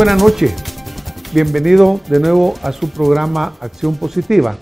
Buena noche. Bienvenido de nuevo a su programa Acción Positiva.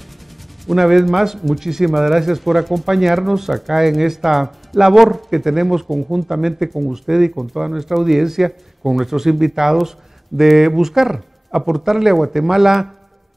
Una vez más, muchísimas gracias por acompañarnos acá en esta labor que tenemos conjuntamente con usted y con toda nuestra audiencia, con nuestros invitados, de buscar aportarle a Guatemala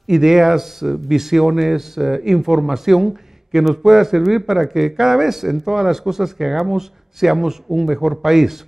ideas, visiones, eh, información que nos pueda servir para que cada vez en todas las cosas que hagamos seamos un mejor país.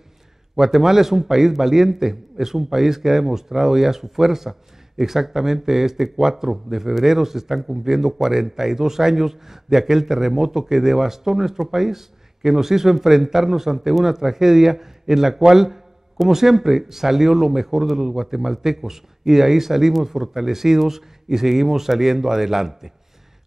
Guatemala es un país valiente, es un país que ha demostrado ya su fuerza. Exactamente este 4 de febrero se están cumpliendo 42 años de aquel terremoto que devastó nuestro país, que nos hizo enfrentarnos ante una tragedia en la cual, como siempre, salió lo mejor de los guatemaltecos y de ahí salimos fortalecidos y seguimos saliendo adelante.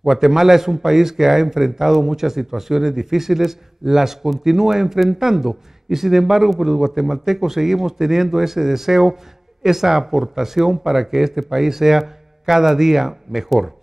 Guatemala es un país que ha enfrentado muchas situaciones difíciles, las continúa enfrentando y sin embargo, pues los guatemaltecos seguimos teniendo ese deseo, esa aportación para que este país sea cada día mejor.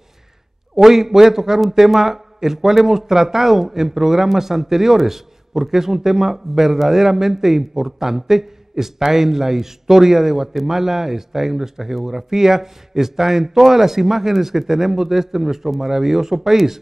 Hoy voy a tocar un tema el cual hemos tratado en programas anteriores, porque es un tema verdaderamente importante, está en la historia de Guatemala, está en nuestra geografía, está en todas las imágenes que tenemos de este nuestro maravilloso país.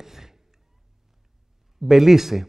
Belice,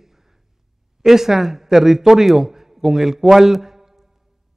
ese territorio con el cual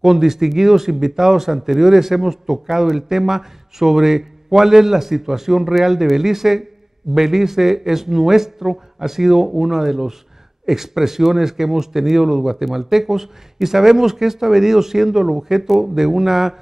con distinguidos invitados anteriores hemos tocado el tema sobre cuál es la situación real de Belice. Belice es nuestro, ha sido una de las expresiones que hemos tenido los guatemaltecos y sabemos que esto ha venido siendo el objeto de una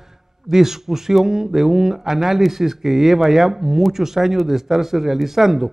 discusión, de un análisis que lleva ya muchos años de estarse realizando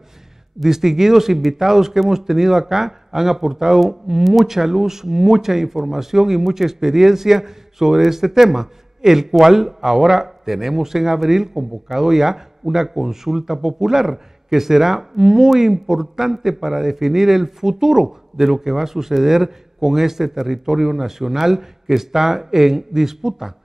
distinguidos invitados que hemos tenido acá han aportado mucha luz, mucha información y mucha experiencia sobre este tema, el cual ahora tenemos en abril convocado ya una consulta popular que será muy importante para definir el futuro de lo que va a suceder con este territorio nacional que está en disputa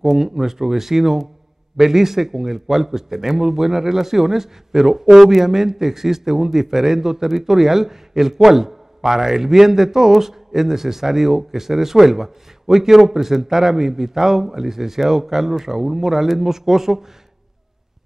con nuestro vecino Belice, con el cual pues tenemos buenas relaciones, pero obviamente existe un diferendo territorial, el cual para el bien de todos es necesario que se resuelva. Hoy quiero presentar a mi invitado, al licenciado Carlos Raúl Morales Moscoso.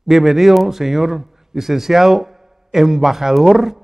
Bienvenido, señor licenciado, embajador,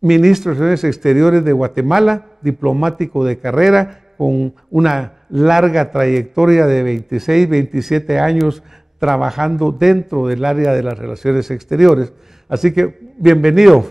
ministro de Relaciones Exteriores de Guatemala, diplomático de carrera, con una larga trayectoria de 26, 27 años trabajando dentro del área de las relaciones exteriores. Así que bienvenido.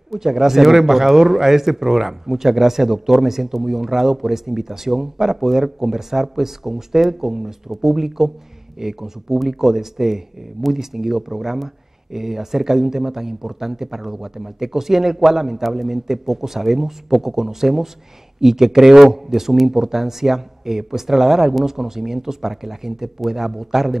Muchas gracias. Señor embajador, a este programa. Muchas gracias, doctor. Me siento muy honrado por esta invitación para poder conversar pues, con usted, con nuestro público, eh, con su público de este eh, muy distinguido programa. Eh, acerca de un tema tan importante para los guatemaltecos y en el cual lamentablemente poco sabemos, poco conocemos y que creo de suma importancia eh, pues trasladar algunos conocimientos para que la gente pueda votar de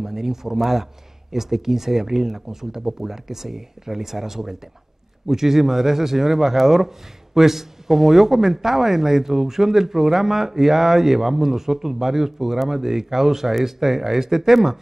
manera informada este 15 de abril en la consulta popular que se realizará sobre el tema. Muchísimas gracias, señor embajador. Pues como yo comentaba en la introducción del programa, ya llevamos nosotros varios programas dedicados a este, a este tema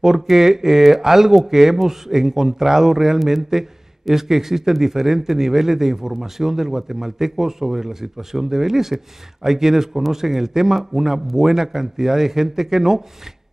porque eh, algo que hemos encontrado realmente es que existen diferentes niveles de información del guatemalteco sobre la situación de Belice. Hay quienes conocen el tema, una buena cantidad de gente que no,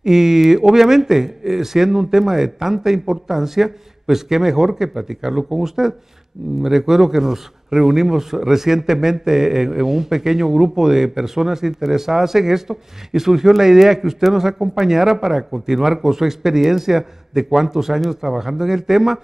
y obviamente, eh, siendo un tema de tanta importancia, pues qué mejor que platicarlo con usted. Me recuerdo que nos reunimos recientemente en, un pequeño grupo de personas interesadas en esto y surgió la idea que usted nos acompañara para continuar con su experiencia de cuántos años trabajando en el tema,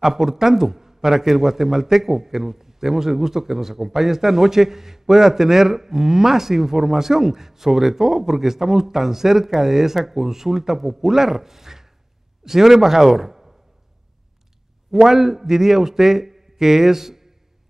aportando para que el guatemalteco, que tenemos el gusto que nos acompañe esta noche, pueda tener más información, sobre todo porque estamos tan cerca de esa consulta popular. Señor embajador, ¿cuál diría usted que es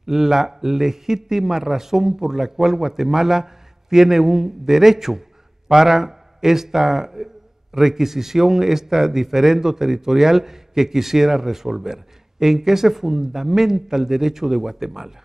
la legítima razón por la cual Guatemala tiene un derecho para esta requisición, este diferendo territorial que quisiera resolver. ¿En qué se fundamenta el derecho de Guatemala?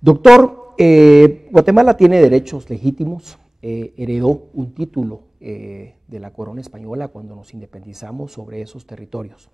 Doctor, eh, Guatemala tiene derechos legítimos, eh, heredó un título eh, de la corona española cuando nos independizamos sobre esos territorios.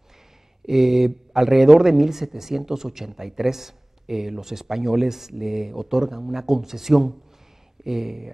Alrededor de 1783 eh, los españoles le otorgan una concesión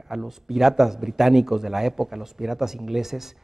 a los piratas británicos de la época, a los piratas ingleses,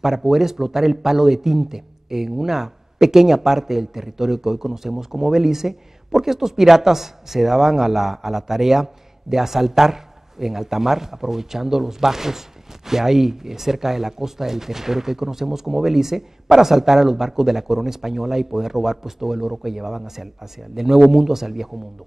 para poder explotar el palo de tinte en una pequeña parte del territorio que hoy conocemos como Belice, porque estos piratas se daban a la, a la tarea de asaltar en alta mar, aprovechando los bajos que hay eh, cerca de la costa del territorio que hoy conocemos como Belice, para asaltar a los barcos de la corona española y poder robar pues, todo el oro que llevaban hacia, hacia del nuevo mundo hacia el viejo mundo.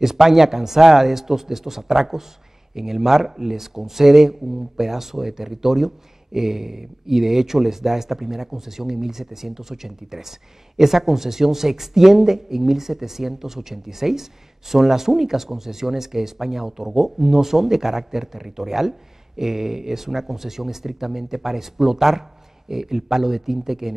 España, cansada de estos, de estos atracos en el mar, les concede un pedazo de territorio eh, y de hecho les da esta primera concesión en 1783. Esa concesión se extiende en 1786, son las únicas concesiones que España otorgó, no son de carácter territorial, eh, es una concesión estrictamente para explotar eh, el palo de tinte que en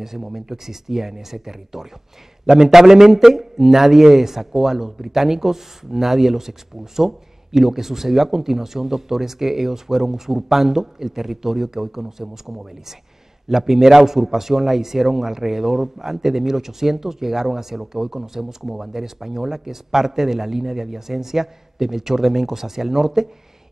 ese momento existía en ese territorio. Lamentablemente nadie sacó a los británicos, nadie los expulsó y lo que sucedió a continuación, doctor, es que ellos fueron usurpando el territorio que hoy conocemos como Belice. La primera usurpación la hicieron alrededor, antes de 1800, llegaron hacia lo que hoy conocemos como bandera española, que es parte de la línea de adiacencia de Melchor de Mencos hacia el norte.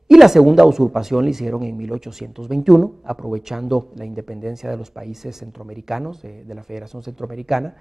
Y la segunda usurpación la hicieron en 1821, aprovechando la independencia de los países centroamericanos, de, la Federación Centroamericana,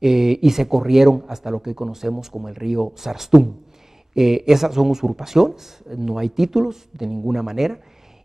eh, y se corrieron hasta lo que hoy conocemos como el río Sarstún. Eh, esas son usurpaciones, no hay títulos de ninguna manera.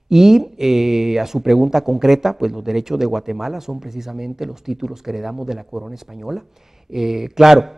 Y eh, a su pregunta concreta, pues los derechos de Guatemala son precisamente los títulos que heredamos de la corona española. Eh, claro,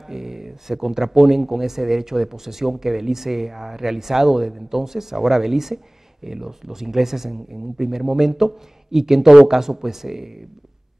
se contraponen con ese derecho de posesión que Belice ha realizado desde entonces, ahora Belice, los, ingleses en, en, un primer momento, y que en todo caso, pues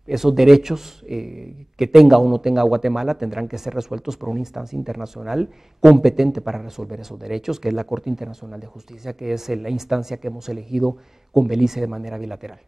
esos derechos eh, que tenga o no tenga Guatemala tendrán que ser resueltos por una instancia internacional competente para resolver esos derechos, que es la Corte Internacional de Justicia, que es la instancia que hemos elegido con Belice de manera bilateral.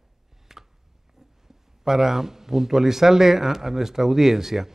Para puntualizarle a, nuestra audiencia,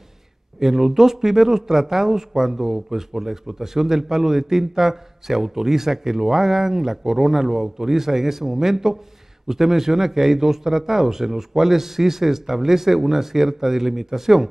en los dos primeros tratados, cuando pues por la explotación del palo de tinta se autoriza que lo hagan, la corona lo autoriza en ese momento, Usted menciona que hay dos tratados en los cuales sí se establece una cierta delimitación,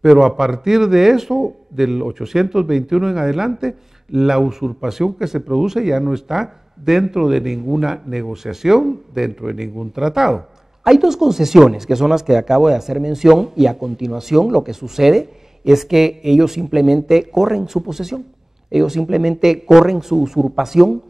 pero a partir de eso, del 821 en adelante, la usurpación que se produce ya no está dentro de ninguna negociación, dentro de ningún tratado. Hay dos concesiones que son las que acabo de hacer mención y a continuación lo que sucede es que ellos simplemente corren su posesión, ellos simplemente corren su usurpación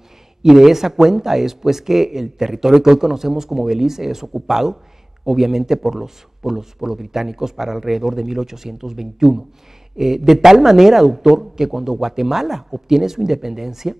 y de esa cuenta es pues que el territorio que hoy conocemos como Belice es ocupado obviamente por los, por los, por los británicos para alrededor de 1821. Eh, de tal manera, doctor, que cuando Guatemala obtiene su independencia,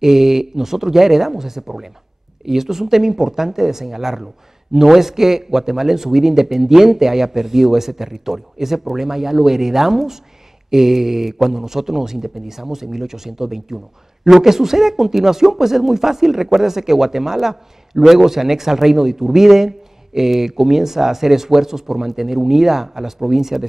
eh, nosotros ya heredamos ese problema. Y esto es un tema importante de señalarlo. No es que Guatemala en su vida independiente haya perdido ese territorio. Ese problema ya lo heredamos eh, cuando nosotros nos independizamos en 1821. Lo que sucede a continuación, pues es muy fácil. Recuérdese que Guatemala luego se anexa al reino de Iturbide, eh, comienza a hacer esfuerzos por mantener unida a las provincias de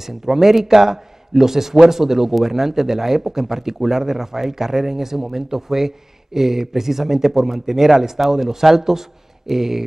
Centroamérica. Los esfuerzos de los gobernantes de la época, en particular de Rafael Carrera en ese momento, fue eh, precisamente por mantener al Estado de los Altos.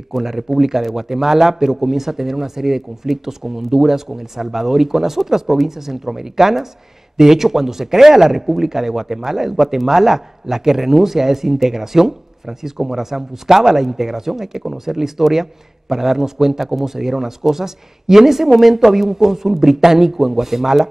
con la República de Guatemala, pero comienza a tener una serie de conflictos con Honduras, con El Salvador y con las otras provincias centroamericanas. De hecho, cuando se crea la República de Guatemala, es Guatemala la que renuncia a esa integración. Francisco Morazán buscaba la integración, hay que conocer la historia para darnos cuenta cómo se dieron las cosas. Y en ese momento había un cónsul británico en Guatemala,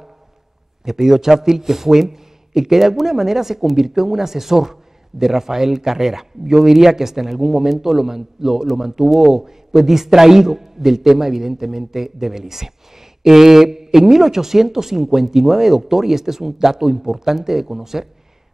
de pedido Chatfield, que fue el que de alguna manera se convirtió en un asesor de Rafael Carrera. Yo diría que hasta en algún momento lo, mantuvo pues, distraído del tema, evidentemente, de Belice. Eh, en 1859, doctor, y este es un dato importante de conocer,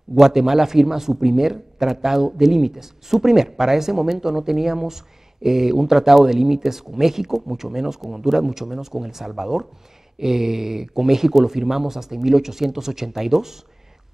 Guatemala firma su primer tratado de límites. Su primer, para ese momento no teníamos eh, un tratado de límites con México, mucho menos con Honduras, mucho menos con El Salvador. Eh, con México lo firmamos hasta en 1882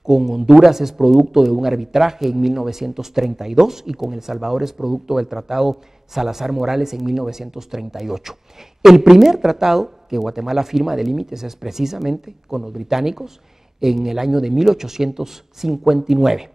con Honduras es producto de un arbitraje en 1932 y con El Salvador es producto del Tratado Salazar Morales en 1938. El primer tratado que Guatemala firma de límites es precisamente con los británicos en el año de 1859.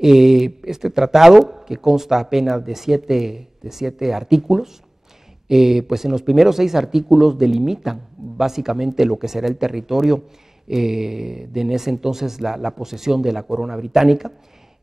Eh, este tratado, que consta apenas de siete, de siete artículos, eh, pues en los primeros seis artículos delimitan básicamente lo que será el territorio eh, de en ese entonces la, posesión de la corona británica.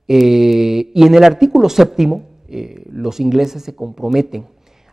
Eh, y en el artículo séptimo, eh, los ingleses se comprometen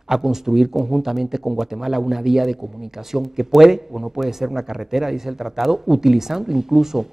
a construir conjuntamente con Guatemala una vía de comunicación que puede o no puede ser una carretera, dice el tratado, utilizando incluso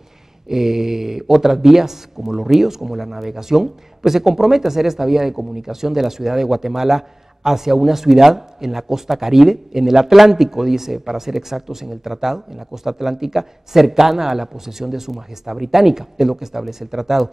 otras vías como los ríos, como la navegación, pues se compromete a hacer esta vía de comunicación de la ciudad de Guatemala hacia una ciudad en la costa caribe, en el Atlántico, dice, para ser exactos en el tratado, en la costa atlántica, cercana a la posesión de su majestad británica, es lo que establece el tratado.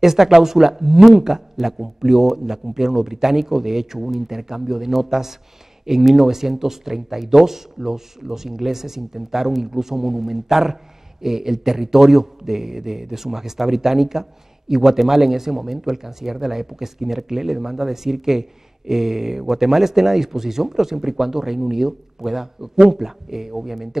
Esta cláusula nunca la, cumplió, la cumplieron los británicos, de hecho un intercambio de notas en 1932, los, los ingleses intentaron incluso monumentar eh, el territorio de, de, su majestad británica y Guatemala en ese momento, el canciller de la época, Skinner Klee, les manda decir que eh, Guatemala está en la disposición, pero siempre y cuando Reino Unido pueda, cumpla, eh, obviamente,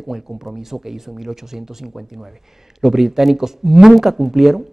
con el compromiso que hizo en 1859. Los británicos nunca cumplieron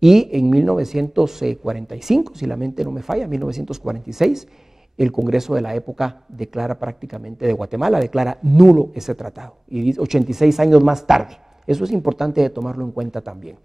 y en 1945, si la mente no me falla, 1946, el Congreso de la época declara prácticamente de Guatemala, declara nulo ese tratado. Y 86 años más tarde. Eso es importante de tomarlo en cuenta también.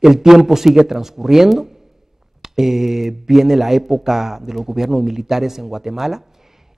El tiempo sigue transcurriendo, eh, viene la época de los gobiernos militares en Guatemala.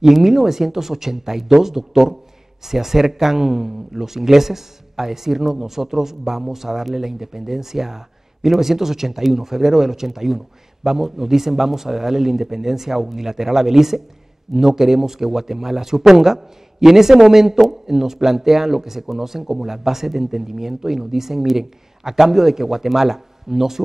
Y en 1982, doctor, se acercan los ingleses a decirnos nosotros vamos a darle la independencia, 1981, febrero del 81, vamos, nos dicen vamos a darle la independencia unilateral a Belice, no queremos que Guatemala se oponga y en ese momento nos plantean lo que se conocen como las bases de entendimiento y nos dicen, miren, a cambio de que Guatemala no se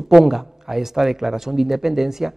oponga a esta declaración de independencia,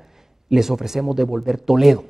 les ofrecemos devolver Toledo,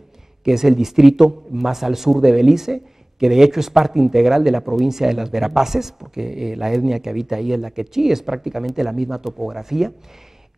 que es el distrito más al sur de Belice, que de hecho es parte integral de la provincia de las Verapaces, porque eh, la etnia que habita ahí es la quechí, es prácticamente la misma topografía.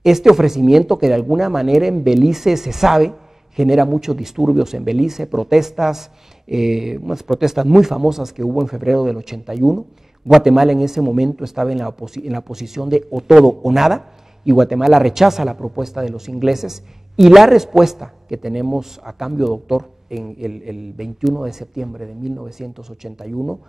Este ofrecimiento que de alguna manera en Belice se sabe, genera muchos disturbios en Belice, protestas, eh, unas protestas muy famosas que hubo en febrero del 81. Guatemala en ese momento estaba en la, en la posición de o todo o nada, y Guatemala rechaza la propuesta de los ingleses y la respuesta que tenemos a cambio, doctor, en el, 21 de septiembre de 1981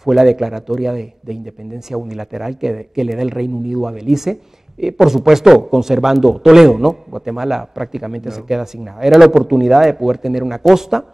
fue la declaratoria de, independencia unilateral que, le da el Reino Unido a Belice, eh, por supuesto conservando Toledo, ¿no? Guatemala prácticamente se queda sin nada. Era la oportunidad de poder tener una costa,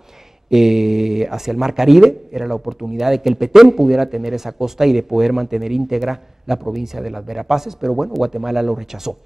eh, hacia el Mar Caribe, era la oportunidad de que el Petén pudiera tener esa costa y de poder mantener íntegra la provincia de las Verapaces, pero bueno, Guatemala lo rechazó.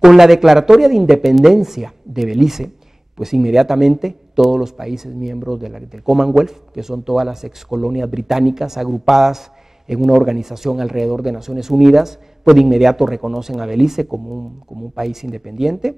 Con la declaratoria de independencia de Belice, pues inmediatamente todos los países miembros del Commonwealth, que son todas las excolonias británicas agrupadas en una organización alrededor de Naciones Unidas, pues de inmediato reconocen a Belice como un, como un país independiente.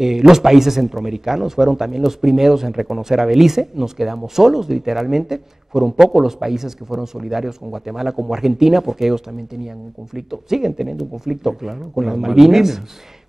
Eh, los países centroamericanos fueron también los primeros en reconocer a Belice, nos quedamos solos literalmente, fueron pocos los países que fueron solidarios con Guatemala como Argentina, porque ellos también tenían un conflicto, siguen teniendo un conflicto con las Malvinas,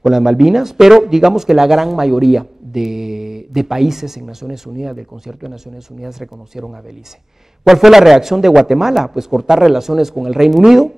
con las Malvinas, pero digamos que la gran mayoría de, de países en Naciones Unidas, del concierto de Naciones Unidas, reconocieron a Belice. ¿Cuál fue la reacción de Guatemala? Pues cortar relaciones con el Reino Unido,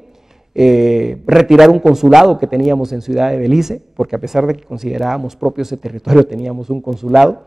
eh, retirar un consulado que teníamos en Ciudad de Belice, porque a pesar de que considerábamos propio ese territorio, teníamos un consulado.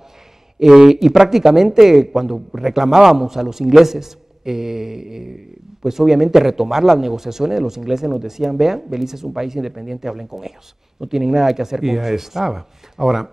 Eh, y prácticamente cuando reclamábamos a los ingleses, eh, pues obviamente retomar las negociaciones, los ingleses nos decían, vean, Belice es un país independiente, hablen con ellos, no tienen nada que hacer con y ya estaba. Ahora,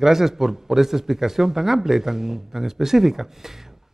gracias por, esta explicación tan amplia y tan, específica.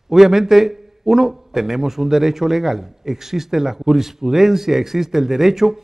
Obviamente uno, tenemos un derecho legal, existe la jurisprudencia, existe el derecho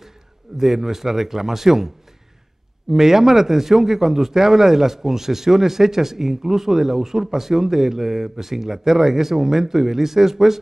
de nuestra reclamación. Me llama la atención que cuando usted habla de las concesiones hechas, incluso de la usurpación de pues, Inglaterra en ese momento y Belice después,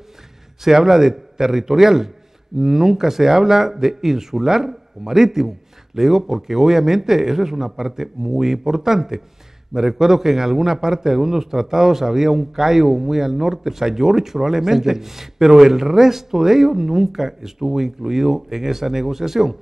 se habla de territorial, nunca se habla de insular o marítimo. Le digo porque obviamente eso es una parte muy importante. Me recuerdo que en alguna parte de algunos tratados había un Cayo muy al norte, San George probablemente, pero el resto de ellos nunca estuvo incluido en esa negociación.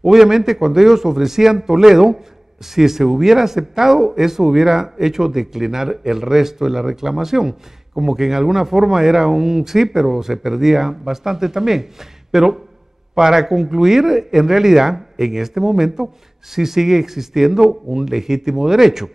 Obviamente cuando ellos ofrecían Toledo, si se hubiera aceptado, eso hubiera hecho declinar el resto de la reclamación. Como que en alguna forma era un sí, pero se perdía bastante también. Pero para concluir, en realidad, en este momento, sí sigue existiendo un legítimo derecho.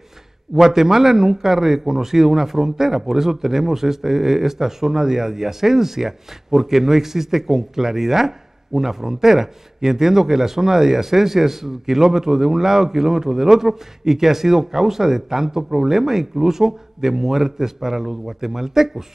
Guatemala nunca ha reconocido una frontera, por eso tenemos este, esta zona de adyacencia, porque no existe con claridad una frontera. Y entiendo que la zona de adyacencia es kilómetros de un lado, kilómetros del otro, y que ha sido causa de tanto problema, incluso de muertes para los guatemaltecos.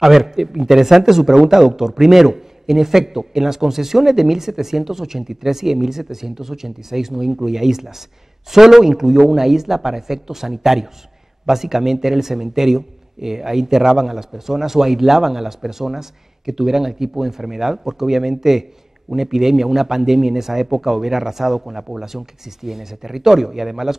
A ver, eh, interesante su pregunta, doctor. Primero, en efecto, en las concesiones de 1783 y de 1786 no incluía islas, solo incluyó una isla para efectos sanitarios. Básicamente era el cementerio, eh, ahí enterraban a las personas o aislaban a las personas que tuvieran el tipo de enfermedad, porque obviamente una epidemia, una pandemia en esa época hubiera arrasado con la población que existía en ese territorio y además las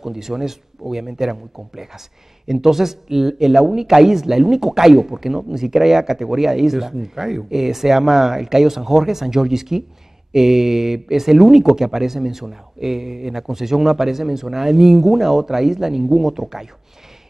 condiciones obviamente eran muy complejas. Entonces, la única isla, el único cayo, porque no ni siquiera hay categoría de isla, eh, se llama el Cayo San Jorge, San George's Key, eh, es el único que aparece mencionado. Eh, en la concesión no aparece mencionada ninguna otra isla, ningún otro cayo.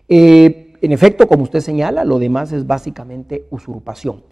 en efecto, como usted señala, lo demás es básicamente usurpación.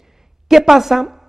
¿Qué pasa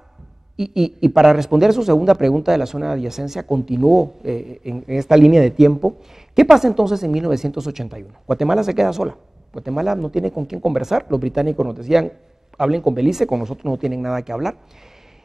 y, para responder a su segunda pregunta de la zona de adyacencia, continúo eh, en, esta línea de tiempo. ¿Qué pasa entonces en 1981? Guatemala se queda sola. Guatemala no tiene con quién conversar. Los británicos nos decían, hablen con Belice, con nosotros no tienen nada que hablar.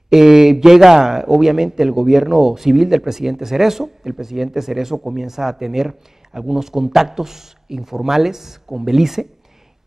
Eh, llega obviamente el gobierno civil del presidente Cerezo. El presidente Cerezo comienza a tener algunos contactos informales con Belice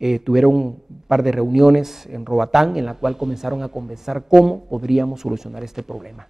eh, tuvieron un par de reuniones en Robatán en la cual comenzaron a conversar cómo podríamos solucionar este problema.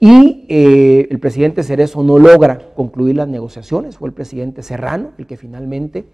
Y eh, el presidente Cerezo no logra concluir las negociaciones, fue el presidente Serrano el que finalmente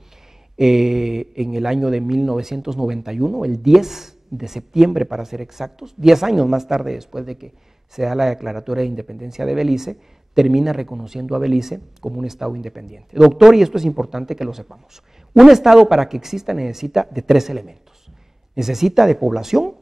eh, en el año de 1991, el 10 de septiembre para ser exactos, 10 años más tarde después de que se da la declaratoria de independencia de Belice, termina reconociendo a Belice como un Estado independiente. Doctor, y esto es importante que lo sepamos, un Estado para que exista necesita de tres elementos. Necesita de población,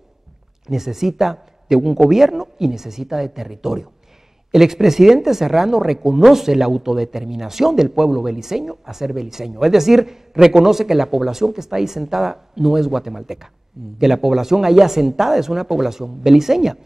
necesita de un gobierno y necesita de territorio. El expresidente Serrano reconoce la autodeterminación del pueblo beliceño a ser beliceño, es decir, reconoce que la población que está ahí sentada no es guatemalteca, que la población ahí asentada es una población beliceña.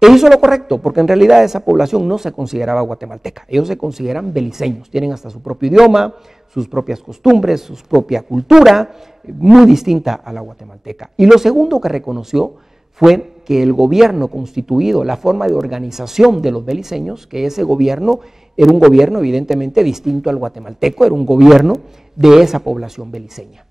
E hizo lo correcto, porque en realidad esa población no se consideraba guatemalteca, ellos se consideran beliceños, tienen hasta su propio idioma, sus propias costumbres, su propia cultura, muy distinta a la guatemalteca. Y lo segundo que reconoció fue que el gobierno constituido, la forma de organización de los beliceños, que ese gobierno era un gobierno evidentemente distinto al guatemalteco, era un gobierno de esa población beliceña.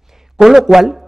Con lo cual,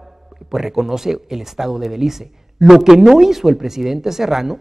pues reconoce el Estado de Belice. Lo que no hizo el presidente Serrano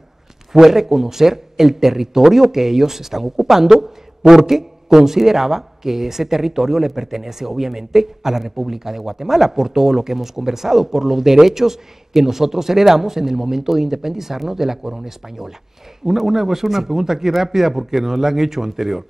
fue reconocer el territorio que ellos están ocupando porque consideraba que ese territorio le pertenece obviamente a la República de Guatemala, por todo lo que hemos conversado, por los derechos que nosotros heredamos en el momento de independizarnos de la corona española. Una, una, voy a hacer una pregunta aquí rápida porque nos la han hecho anterior.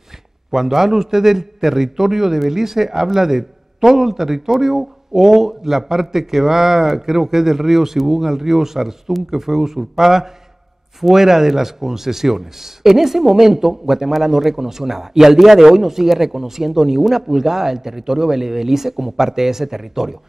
Cuando habla usted del territorio de Belice, ¿habla de todo el territorio o la parte que va, creo que es del río Sibún al río Sarstún, que fue usurpada? Fuera de las concesiones. En ese momento Guatemala no reconoció nada y al día de hoy no sigue reconociendo ni una pulgada del territorio Belice como parte de ese territorio.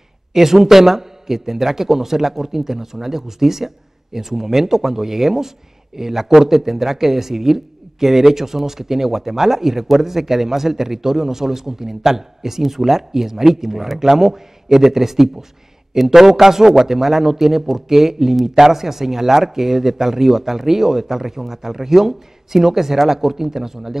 Es un tema que tendrá que conocer la Corte Internacional de Justicia en su momento cuando lleguemos. Eh, la Corte tendrá que decidir qué derechos son los que tiene Guatemala y recuérdese que además el territorio no solo es continental, es insular y es marítimo. El reclamo es de tres tipos. En todo caso, Guatemala no tiene por qué limitarse a señalar que es de tal río a tal río o de tal región a tal región, sino que será la Corte Internacional de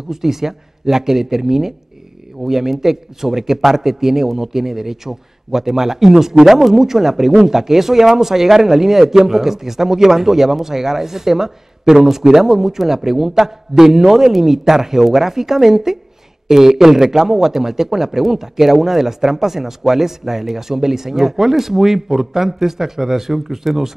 Justicia la que determine, eh, obviamente, sobre qué parte tiene o no tiene derecho Guatemala. Y nos cuidamos mucho en la pregunta, que eso ya vamos a llegar en la línea de tiempo que, que estamos llevando, ya vamos a llegar a ese tema, pero nos cuidamos mucho en la pregunta de no delimitar geográficamente eh, el reclamo guatemalteco en la pregunta, que era una de las trampas en las cuales la delegación beliceña... Lo cual es muy importante esta aclaración que usted nos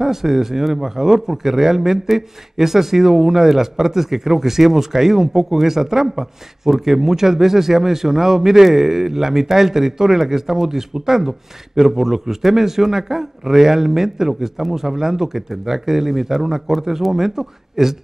hace, señor embajador, porque realmente esa ha sido una de las partes que creo que sí hemos caído un poco en esa trampa, porque muchas veces se ha mencionado, mire, la mitad del territorio es la que estamos disputando, pero por lo que usted menciona acá, realmente lo que estamos hablando que tendrá que delimitar una corte en su momento es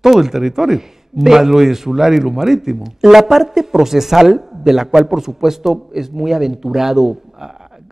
todo el territorio más lo insular y lo marítimo. La parte procesal, de la cual por supuesto es muy aventurado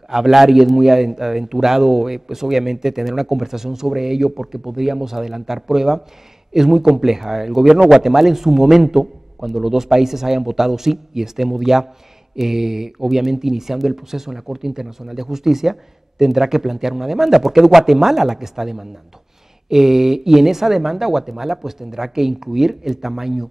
hablar y es muy aventurado, eh, pues obviamente tener una conversación sobre ello porque podríamos adelantar prueba, es muy compleja. El gobierno de Guatemala en su momento, cuando los dos países hayan votado sí y estemos ya eh, obviamente iniciando el proceso en la Corte Internacional de Justicia, tendrá que plantear una demanda, porque es Guatemala la que está demandando. Eh, y en esa demanda Guatemala pues tendrá que incluir el tamaño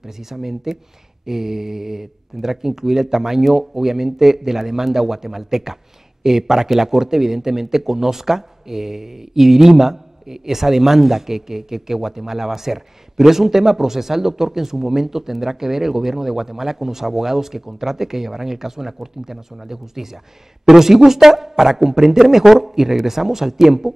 precisamente, eh, tendrá que incluir el tamaño obviamente de la demanda guatemalteca, eh, para que la Corte evidentemente conozca y dirima esa demanda que, que, Guatemala va a hacer. Pero es un tema procesal, doctor, que en su momento tendrá que ver el gobierno de Guatemala con los abogados que contrate, que llevarán el caso en la Corte Internacional de Justicia. Pero si gusta, para comprender mejor, y regresamos al tiempo,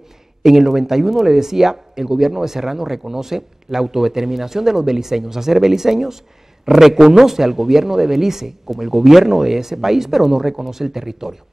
en el 91 le decía, el gobierno de Serrano reconoce la autodeterminación de los beliceños. A ser beliceños, reconoce al gobierno de Belice como el gobierno de ese país, pero no reconoce el territorio.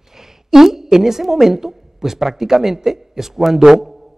Y en ese momento, pues prácticamente es cuando,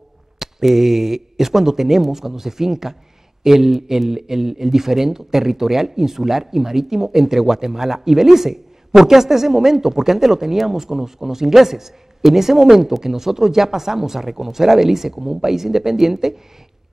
eh, es cuando tenemos, cuando se finca el, el, diferendo territorial, insular y marítimo entre Guatemala y Belice. ¿Por qué hasta ese momento? Porque antes lo teníamos con los, ingleses. En ese momento que nosotros ya pasamos a reconocer a Belice como un país independiente,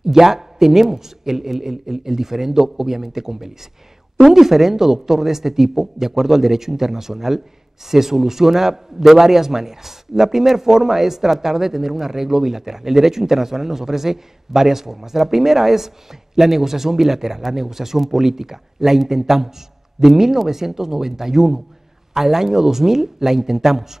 ya tenemos el, diferendo obviamente con Belice. Un diferendo, doctor, de este tipo, de acuerdo al derecho internacional, se soluciona de varias maneras. La primera forma es tratar de tener un arreglo bilateral. El derecho internacional nos ofrece varias formas. La primera es la negociación bilateral, la negociación política. La intentamos. De 1991 al año 2000 la intentamos.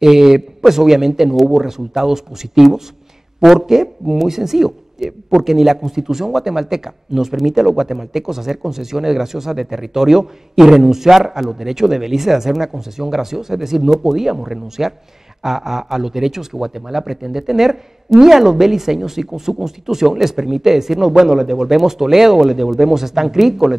Eh, pues obviamente no hubo resultados positivos. ¿Por qué? Muy sencillo. Eh, porque ni la constitución guatemalteca nos permite a los guatemaltecos hacer concesiones graciosas de territorio y renunciar a los derechos de Belice de hacer una concesión graciosa, es decir, no podíamos renunciar a, los derechos que Guatemala pretende tener, ni a los beliceños si con su constitución les permite decirnos, bueno, les devolvemos Toledo, o les devolvemos Stan Creek, o les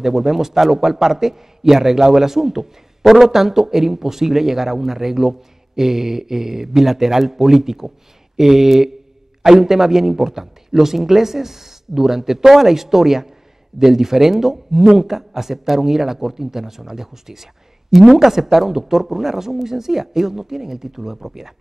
devolvemos tal o cual parte y arreglado el asunto. Por lo tanto, era imposible llegar a un arreglo eh, eh, bilateral político. Eh, hay un tema bien importante. Los ingleses, durante toda la historia del diferendo, nunca aceptaron ir a la Corte Internacional de Justicia. Y nunca aceptaron, doctor, por una razón muy sencilla. Ellos no tienen el título de propiedad.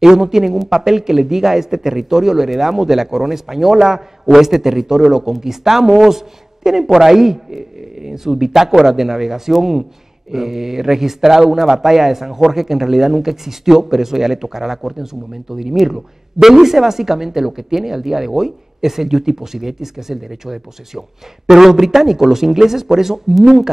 Ellos no tienen un papel que les diga este territorio lo heredamos de la corona española o este territorio lo conquistamos. Tienen por ahí en sus bitácoras de navegación eh, registrado una batalla de San Jorge que en realidad nunca existió, pero eso ya le tocará a la Corte en su momento dirimirlo. Belice básicamente lo que tiene al día de hoy es el duty possidetis, que es el derecho de posesión. Pero los británicos, los ingleses, por eso nunca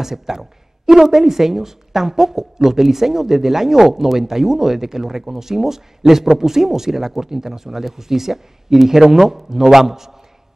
aceptaron. Y los beliceños tampoco. Los beliceños desde el año 91, desde que los reconocimos, les propusimos ir a la Corte Internacional de Justicia y dijeron no, no vamos.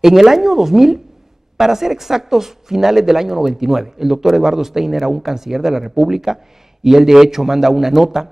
En el año 2000 para ser exactos, finales del año 99. El doctor Eduardo Stein era un canciller de la República y él de hecho manda una nota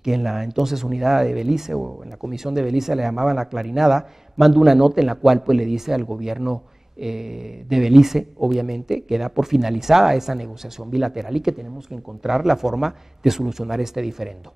que en la entonces unidad de Belice o en la comisión de Belice le llamaban la clarinada, manda una nota en la cual pues le dice al gobierno eh, de Belice, obviamente, que da por finalizada esa negociación bilateral y que tenemos que encontrar la forma de solucionar este diferendo.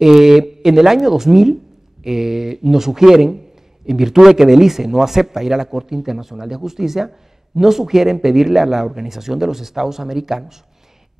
Eh, en el año 2000 eh, nos sugieren, en virtud de que Belice no acepta ir a la Corte Internacional de Justicia, no sugieren pedirle a la Organización de los Estados Americanos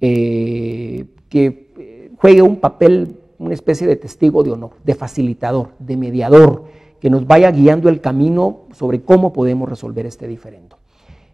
eh, que eh, juegue un papel, una especie de testigo de honor, de facilitador, de mediador, que nos vaya guiando el camino sobre cómo podemos resolver este diferendo.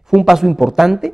Fue un paso importante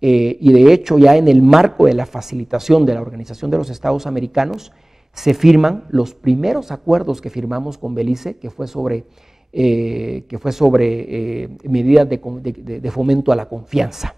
eh, y de hecho ya en el marco de la facilitación de la Organización de los Estados Americanos se firman los primeros acuerdos que firmamos con Belice, que fue sobre eh, que fue sobre eh, medidas de, fomento a la confianza.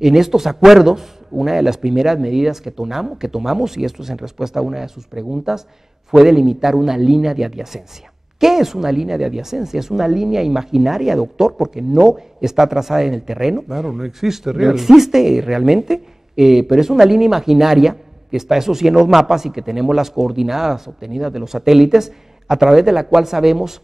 En estos acuerdos, una de las primeras medidas que tomamos, que tomamos, y esto es en respuesta a una de sus preguntas, fue delimitar una línea de adiacencia. ¿Qué es una línea de adiacencia? Es una línea imaginaria, doctor, porque no está trazada en el terreno. Claro, no existe realmente. No existe realmente, eh, pero es una línea imaginaria que está eso sí en los mapas y que tenemos las coordenadas obtenidas de los satélites, a través de la cual sabemos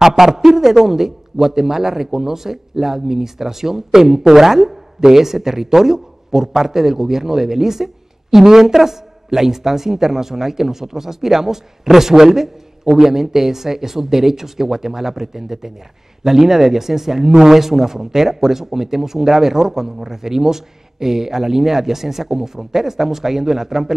a partir de donde Guatemala reconoce la administración temporal de ese territorio por parte del gobierno de Belice y mientras la instancia internacional que nosotros aspiramos resuelve obviamente esos derechos que Guatemala pretende tener. La línea de adiacencia no es una frontera, por eso cometemos un grave error cuando nos referimos eh, a la línea de adiacencia como frontera. Estamos cayendo en la trampa de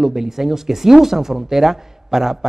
los beliceños que sí usan frontera para,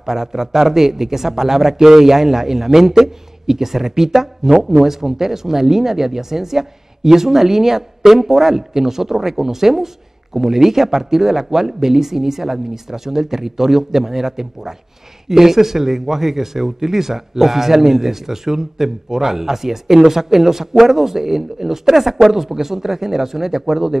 tratar de, que esa palabra quede ya en la, en la mente y que se repita, no, no es frontera, es una línea de adiacencia y es una línea temporal que nosotros reconocemos como le dije, a partir de la cual Belice inicia la administración del territorio de manera temporal. Y ese es el lenguaje que se utiliza, la oficialmente, administración temporal. Así es. En los, en los acuerdos, en, los tres acuerdos, porque son tres generaciones de acuerdos de,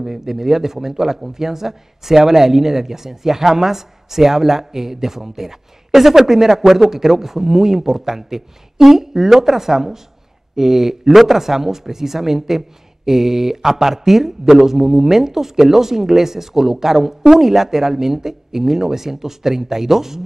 medidas de fomento a la confianza, se habla de línea de adyacencia, jamás se habla eh, de frontera. Ese fue el primer acuerdo que creo que fue muy importante y lo trazamos, eh, lo trazamos precisamente eh, a partir de los monumentos que los ingleses colocaron unilateralmente en 1932,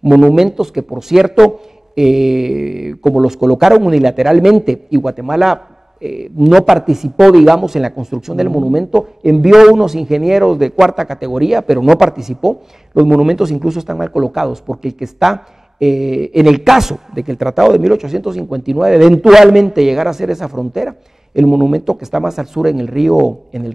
monumentos que por cierto, eh, como los colocaron unilateralmente y Guatemala eh, no participó, digamos, en la construcción del monumento, envió unos ingenieros de cuarta categoría, pero no participó. Los monumentos incluso están mal colocados, porque el que está, en el caso de que el Tratado de 1859 eventualmente llegara a ser esa frontera, el monumento que está más al sur en el río, en el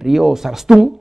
río Sarstún,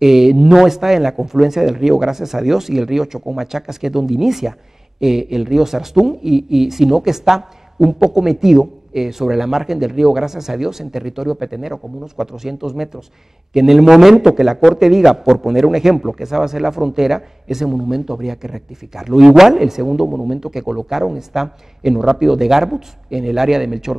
eh, no está en la confluencia del río, gracias a Dios, y el río Chocomachacas, que es donde inicia eh, el río Sarstún, y, sino que está un poco metido eh, sobre la margen del río, gracias a Dios, en territorio petenero, como unos 400 metros, que en el momento que la Corte diga, por poner un ejemplo, que esa va a ser la frontera, ese monumento habría que rectificarlo. Igual, el segundo monumento que colocaron está en los rápidos de Garbuts, en el área de Melchor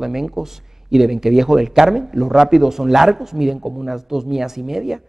de Mencos, y de Benqueviejo del Carmen. Los rápidos son largos, miden como unas dos millas y media,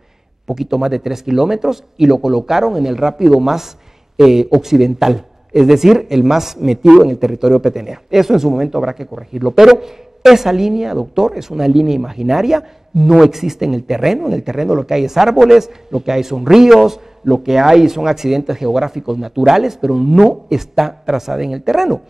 poquito más de tres kilómetros, y lo colocaron en el rápido más eh, occidental, es decir, el más metido en el territorio petenero. Eso en su momento habrá que corregirlo, pero esa línea, doctor, es una línea imaginaria, no existe en el terreno, en el terreno lo que hay es árboles, lo que hay son ríos, lo que hay son accidentes geográficos naturales, pero no está trazada en el terreno.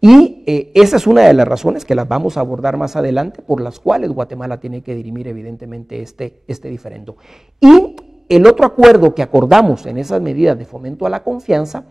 Y eh, esa es una de las razones que las vamos a abordar más adelante, por las cuales Guatemala tiene que dirimir evidentemente este, este diferendo. Y el otro acuerdo que acordamos en esas medidas de fomento a la confianza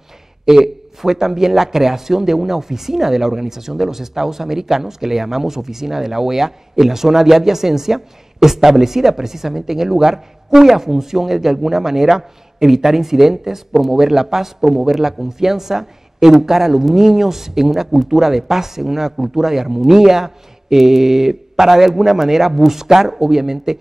eh, fue también la creación de una oficina de la Organización de los Estados Americanos, que le llamamos Oficina de la OEA, en la zona de adyacencia, establecida precisamente en el lugar, cuya función es de alguna manera evitar incidentes, promover la paz, promover la confianza, educar a los niños en una cultura de paz, en una cultura de armonía, eh, para de alguna manera buscar, obviamente,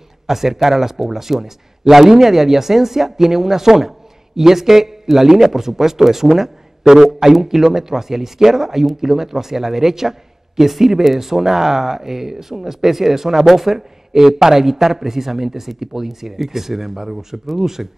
acercar a las poblaciones. La línea de adyacencia tiene una zona, y es que la línea, por supuesto, es una, pero hay un kilómetro hacia la izquierda, hay un kilómetro hacia la derecha, que sirve de zona, eh, es una especie de zona buffer eh, para evitar precisamente ese tipo de incidentes. Y que sin embargo se producen.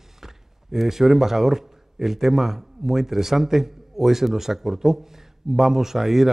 señor embajador, el tema muy interesante, hoy se nos acortó. Vamos a ir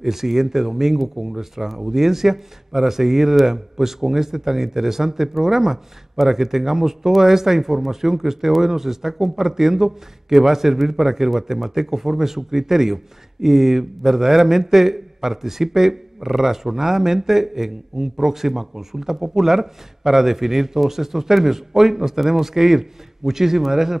el siguiente domingo con nuestra audiencia para seguir eh, pues con este tan interesante programa, para que tengamos toda esta información que usted hoy nos está compartiendo que va a servir para que el guatemalteco forme su criterio y verdaderamente participe razonadamente en una próxima consulta popular para definir todos estos términos. Hoy nos tenemos que ir. Muchísimas gracias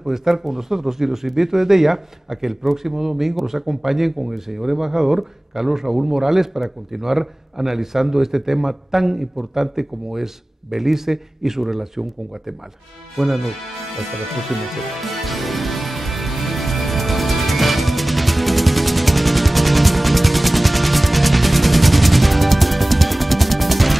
por estar con nosotros y los invito desde ya a que el próximo domingo nos acompañen con el señor embajador Carlos Raúl Morales para continuar analizando este tema tan importante como es Belice y su relación con Guatemala. Buenas noches. Hasta la próxima semana.